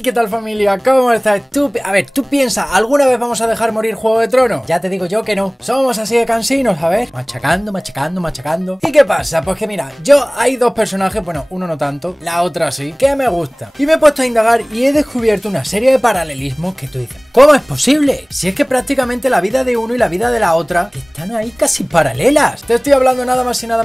¿qué tal familia? ¿Cómo estás? A ver, tú piensa, ¿alguna vez vamos a dejar morir Juego de Tronos? Ya te digo yo que no. Somos así de cansinos, a ver. Machacando, machacando, machacando. ¿Y qué pasa? Pues que mira, yo hay dos personajes, bueno, uno no tanto, la otra sí, que me gusta. Y me he puesto a indagar y he descubierto una serie de paralelismos que tú dices, ¿cómo es posible? Si es que prácticamente la vida de uno y la vida de la otra están ahí casi paralelas. Te estoy hablando nada más y nada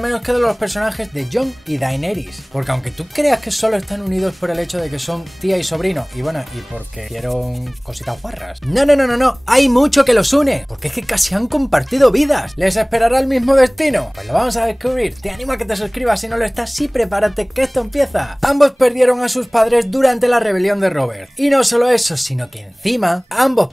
menos que de los personajes de Jon y Daenerys. Porque aunque tú creas que solo están unidos por el hecho de que son tía y sobrino, y bueno, y porque hicieron cositas guarras. No, no, no, no, no, hay mucho que los une, porque es que casi han compartido vidas. ¿Les esperará el mismo destino? Pues lo vamos a descubrir. Te animo a que te suscribas si no lo estás, sí, prepárate que esto empieza. Ambos perdieron a sus padres durante la rebelión de Robert. Y no solo eso, sino que encima, ambos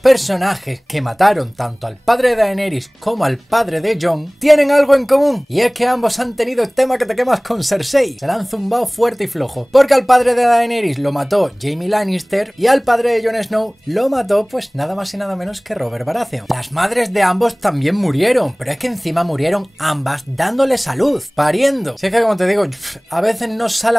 personajes que mataron tanto al padre de Daenerys como al padre de Jon, tienen algo en común. Y es que ambos han tenido el tema que te quemas con Cersei. Se la han zumbado fuerte y flojo. Porque al padre de Daenerys lo mató Jamie Lannister y al padre de Jon Snow lo mató pues nada más y nada menos que Robert Baratheon. Las madres de ambos también murieron, pero es que encima murieron ambas dándole salud, pariendo. Si es que como te digo, a veces no sale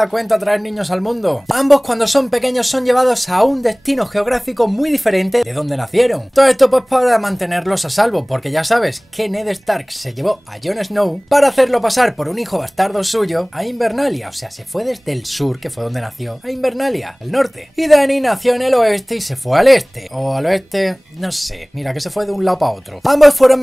a cuenta traer niños al mundo. Ambos cuando son pequeños son llevados a un destino geográfico muy diferente de donde nacieron. Todo esto pues para mantenerlos a salvo, porque ya sabes que Ned Stark se llevó a Jon Snow para hacerlo pasar por un hijo bastardo suyo a Invernalia, o sea, se fue desde el sur, que fue donde nació, a Invernalia, el norte. Y Dany nació en el oeste y se fue al este, o al oeste, no sé, mira que se fue de un lado para otro. Ambos fueron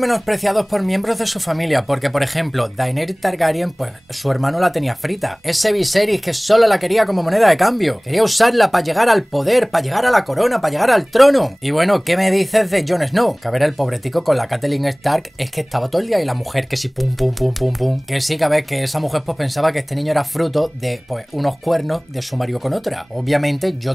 menospreciados por miembros de su familia, porque por ejemplo, Daenerys Targaryen, pues su hermano la tenía frita. Ese Viserys que solo la quería como moneda de cambio, quería usarla para llegar al poder, para llegar a la corona, para llegar al trono. Y bueno, ¿qué me dices de Jon Snow? Que a ver, el pobretico con la Catelyn Stark es que estaba todo el día y la mujer que sí, pum, pum, pum, pum, pum. Que sí, que a ver, que esa mujer pues pensaba que este niño era fruto de, pues, unos cuernos de su marido con otra. Obviamente yo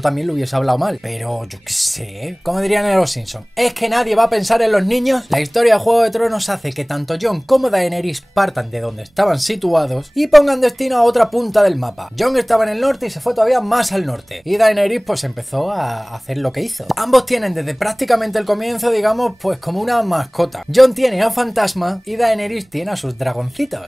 también lo hubiese hablado mal, pero yo qué sé, como dirían en los Simpsons, es que nadie va a pensar en los niños. La historia de Juego de Tronos hace que tanto Jon como Daenerys partan de donde estaban situados y pongan destino a otra punta del mapa. Jon estaba en el norte y se fue todavía más al norte. Y Daenerys pues empezó a hacer lo que hizo. Ambos tienen desde prácticamente el comienzo, digamos, pues como una mascota. Jon tiene a Fantasma y Daenerys tiene a sus dragoncitos.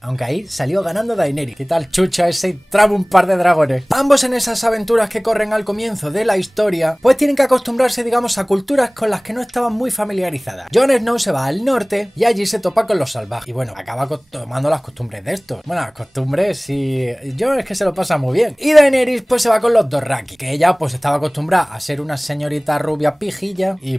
Aunque ahí salió ganando Daenerys. ¿Qué tal chucha ese traba un par de dragones? Ambos en esas aventuras que corren al comienzo de la historia, pues tienen que acostumbrarse, digamos, a culturas con las que no estaban muy familiarizadas. Jon Snow se va al norte y allí se topa con los salvajes. Y bueno, acaba tomando las costumbres de estos. Bueno, las costumbres y Jon es que se lo pasa muy bien. Y Daenerys pues se va con los Dothraki, que ella pues estaba acostumbrada a ser una señorita rubia pijilla y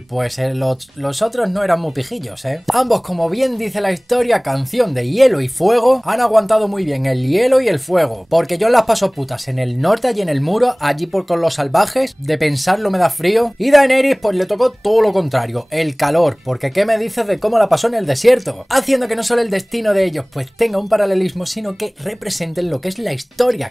pues eh, los, los otros no eran muy pijillos, ¿eh? Ambos, como bien dice la historia, canción de hielo y fuego, han aguantado muy bien el hielo y el fuego. Porque yo las paso putas en el norte y en el muro, allí por con los salvajes, de pensarlo me da frío. Y Daenerys pues le tocó todo lo contrario, el calor, porque ¿qué me dices de cómo la pasó en el desierto? Haciendo que no solo el destino de ellos pues tenga un paralelismo, sino que representen lo que es la historia,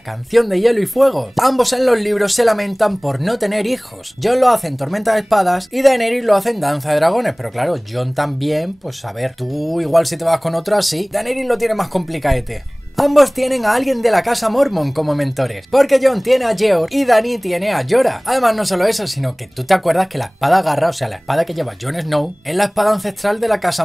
canción de hielo y fuego. Ambos en los libros se lamentan por no tener hijos. John lo hace en Tormenta de Espadas y Daenerys lo hace en Danza de Dragones, pero claro, John también, pues a ver, tú igual si te vas con otro así, Daenerys lo tiene más complicadete. Ambos tienen a alguien de la casa Mormon como mentores, porque John tiene a George y Dani tiene a Jorah. Además, no solo eso, sino que tú te acuerdas que la espada garra, o sea, la espada que lleva Jon Snow, es la espada ancestral de la casa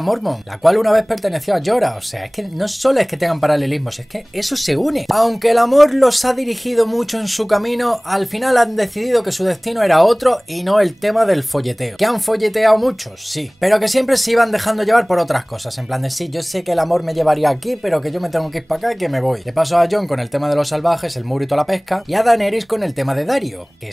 Mormon, la cual una vez perteneció a Jorah. O sea, es que no solo es que tengan paralelismos, es que eso se une. Aunque el amor los ha dirigido mucho en su camino, al final han decidido que su destino era otro y no el tema del folleteo. Que han folleteado muchos, sí, pero que siempre se iban dejando llevar por otras cosas. En plan de sí, yo sé que el amor me llevaría aquí, pero que yo me tengo que ir para acá me voy. Le paso a John con el tema de los salvajes, el toda la pesca, y a Daenerys con el tema de Dario. Que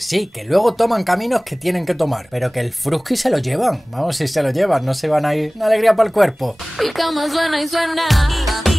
sí, que luego toman caminos que tienen que tomar, pero que el Fruski se lo llevan. Vamos, si se lo llevan, no se van a ir. Una alegría para el cuerpo. Y suena y suena.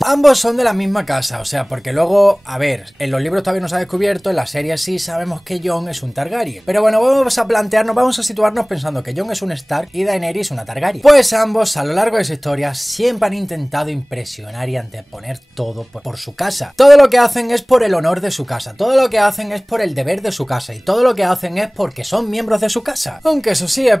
Ambos son de la misma casa, o sea, porque luego, a ver, en los libros todavía no se ha descubierto, en la serie sí sabemos que Jon es un Targaryen. Pero bueno, vamos a plantearnos, vamos a situarnos pensando que Jon es un Stark y Daenerys una Targaryen. Pues ambos, a lo largo de su historia, siempre han intentado impresionar y anteponer todo por, su casa. Todo lo que hacen es por el honor de su casa, todo lo que hacen es por el deber de su casa y todo lo que hacen es porque son miembros de su casa. Aunque eso sí, es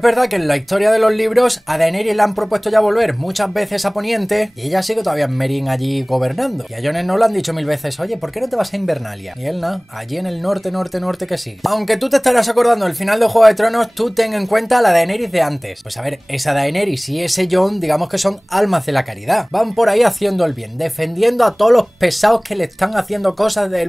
verdad que en la historia de los libros a Daenerys le han propuesto ya volver muchas veces a Poniente y ella sigue todavía en Merin allí gobernando. Y a Jon Snow le han dicho mil veces, oye, ¿por qué no te vas a Invernalia? Y él no, allí en el norte, norte, norte que sí. Aunque tú te estarás acordando del final de Juego de Tronos, tú ten en cuenta la Daenerys de antes. Pues a ver, esa Daenerys y ese Jon, digamos que son almas de la caridad. Van por ahí haciendo el bien, defendiendo a todos los pesados que le están haciendo cosas del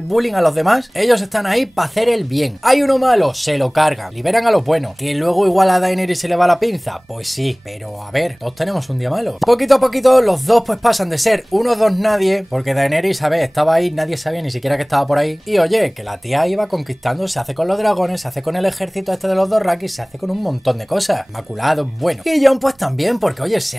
bullying a los demás. Ellos están ahí para hacer el bien. Hay uno malo, se lo cargan, liberan a los buenos. Que luego igual a Daenerys se le va la pinza, pues sí, pero a ver, todos tenemos un día malo. Poquito a poquito los dos pues pasan de ser uno dos nadie, porque Daenerys, a ver, estaba ahí, nadie sabía ni siquiera que estaba por ahí. Y oye, que la tía iba conquistando, se hace con los dragones, se hace con el ejército este de los dos Rakis, se hace con un montón de cosas. Maculado, bueno. Y Jon pues también, porque oye, se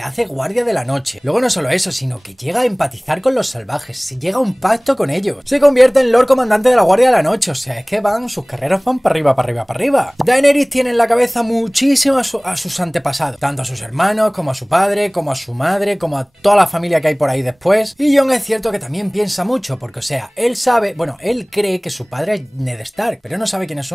hace guardia de la noche. Luego no solo eso, sino que llega a empatizar con los salvajes, se llega a un pacto con ellos. Se convierte en Lord Comandante de la Guardia de la Noche, o sea, es que van, sus carreras van para arriba, para arriba, para arriba. Daenerys tiene en la cabeza muchísimo a sus antepasados, tanto a sus hermanos, como a su padre, como a su madre, como a toda la familia que hay por ahí después. Y Jon es cierto que también piensa mucho, porque o sea, él sabe, bueno, él cree que su padre es Ned Stark, pero no sabe quién es su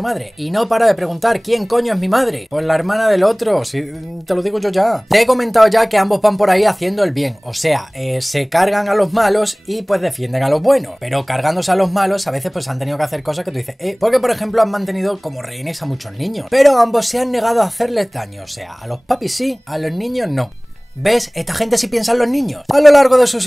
madre. Y no para de preguntar, ¿quién coño es mi madre? Pues la hermana del otro, si te lo digo yo ya. Te he comentado ya que ambos van por ahí haciendo el bien, o sea, eh, se cargan a los malos y pues defienden a los buenos. Pero cargándose a los malos, a veces pues han tenido que hacer cosas que tú dices, eh, porque por ejemplo han mantenido como rehenes a muchos niños. Pero ambos se han negado a hacerles daño, o sea, a los papis sí, a los niños no. ¿Ves? Esta gente sí piensa en los niños. A lo largo de sus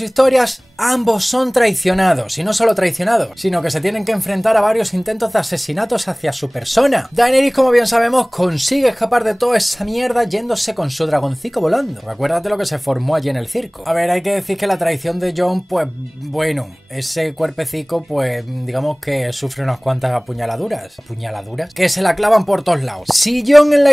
historias, ambos son traicionados. Y no solo traicionados, sino que se tienen que enfrentar a varios intentos de asesinatos hacia su persona. Daenerys, como bien sabemos, consigue escapar de toda esa mierda yéndose con su dragoncico volando. Recuérdate lo que se formó allí en el circo. A ver, hay que decir que la traición de Jon, pues bueno, ese cuerpecico, pues digamos que sufre unas cuantas apuñaladuras. ¿Apuñaladuras? Que se la clavan por todos lados. Si Jon en la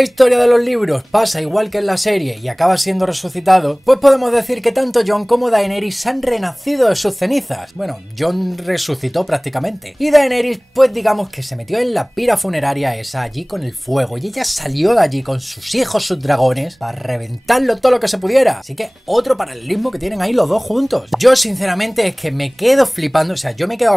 historia de los libros pasa igual que en la serie y acaba siendo resucitado, pues podemos decir que tanto Jon como Daenerys han renacido de sus cenizas. Bueno, Jon resucitó prácticamente. Y Daenerys, pues digamos que se metió en la pira funeraria esa allí con el fuego. Y ella salió de allí con sus hijos, sus dragones, para reventarlo todo lo que se pudiera. Así que otro paralelismo que tienen ahí los dos juntos. Yo sinceramente es que me quedo flipando. O sea, yo me he quedado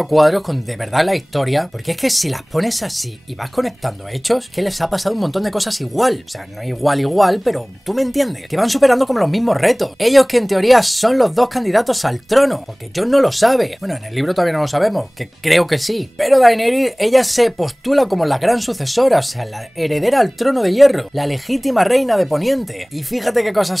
a cuadros con de verdad la historia. Porque es que si las pones así y vas conectando hechos, que les ha pasado un montón de cosas igual. O sea, no igual, igual, pero tú me entiendes. Que van superando como los mismos retos. Ellos que en teoría son los dos candidatos al trono. Porque Jon no lo sabe. Bueno, en el libro todavía no lo sabemos. Que creo que sí. Pero Daenerys, ella se postula como la gran sucesora. O sea, la heredera al trono de hierro. La legítima reina de Poniente. Y fíjate qué cosas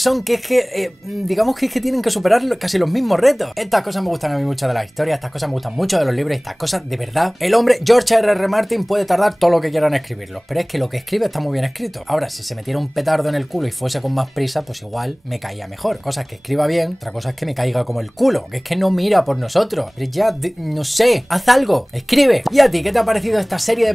son. Que es que, eh, digamos que es que tienen que superar casi los mismos retos. Estas cosas me gustan a mí mucho de la historia. Estas cosas me gustan mucho de los libros. Estas cosas, de verdad. El hombre, George R. R. Martin, puede tardar todo lo que quieran escribirlo. Pero es que lo que escribe está muy bien escrito. Ahora, si se metiera un petardo en el culo y fuese con más prisa, pues igual me caía mejor. Cosas que escriba bien, otra cosa es que me caiga como el culo. Que es que no mira por nosotros. Pero ya, no sé, haz algo, escribe. ¿Y a ti qué te ha parecido esta serie de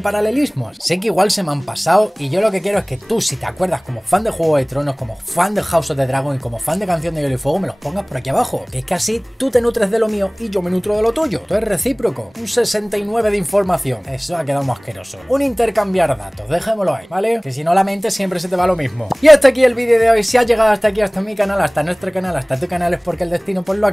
paralelismos? Sé que igual se me han pasado y yo lo que quiero es que tú, si te acuerdas como fan de Juego de Tronos, como fan de House of the Dragon y como fan de Canción de Hielo y Fuego, me los pongas por aquí abajo. Que es que así tú te nutres de lo mío y yo me nutro de lo tuyo. Esto es recíproco. Un 69 de información. Eso ha quedado más asqueroso. Un intercambiar datos, dejémoslo ahí, ¿vale? Que si no la mente siempre se te va lo mismo. Y hasta aquí el vídeo de hoy. Si has llegado hasta aquí, hasta mi canal, hasta nuestro canal, hasta tu canal, es porque el destino pues lo ha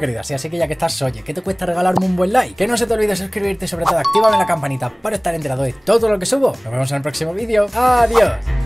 querido así. Así que ya que estás, oye, ¿qué te cuesta regalarme un buen like? Que no se te olvide suscribirte y sobre todo actívame la campanita para estar enterado de todo lo que subo. Nos vemos en el próximo vídeo. Adiós.